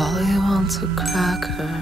Polly wants a cracker.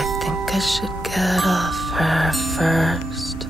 I think I should get off her first.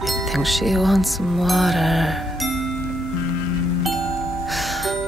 I think she wants some water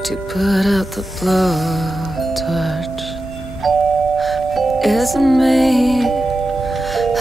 to put out the blowtorch. Isn't me?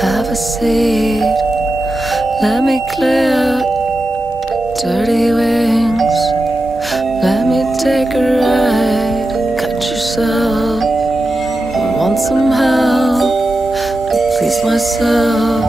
Have a seat. Let me clear dirty wings. Let me take a ride. Yourself. I want some help to please myself.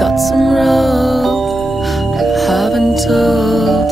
Got some rope I haven't told.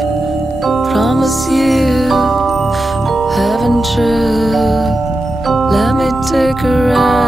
Promise you heaven true. Let me take a ride.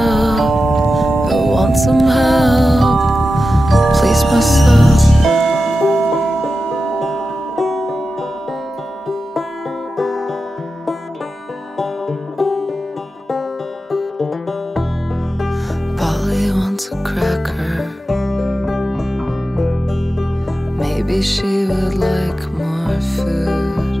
Would like more food.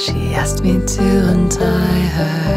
She asked me to untie her.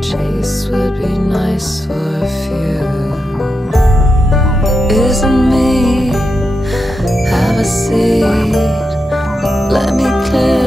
Chase would be nice for a few. Isn't me? Have a seat. Let me clear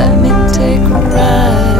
Let me take a ride.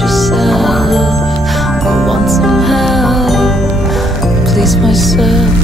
Yourself. I want some help. Please myself.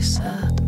Said.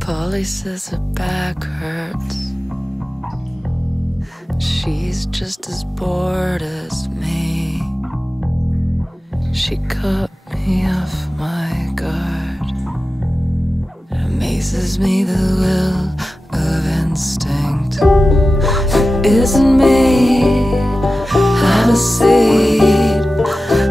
Polly says her back hurts. She's just as bored as me. She cut me off my guard. It amazes me the will